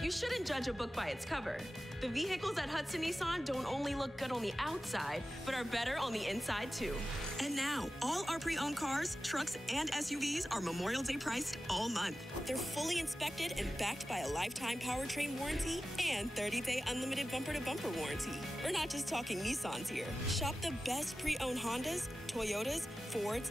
You shouldn't judge a book by its cover. The vehicles at Hudson Nissan don't only look good on the outside, but are better on the inside too. And now, all our pre owned cars, trucks, and SUVs are Memorial Day priced all month. They're fully inspected and backed by a lifetime powertrain warranty and 30 day unlimited bumper to bumper warranty. We're not just talking Nissans here. Shop the best pre owned Hondas, Toyotas, Fords,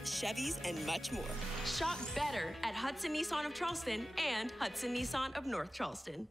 Chevys, and much more. Shop better at Hudson Nissan of Charleston and Hudson Nissan of North Charleston.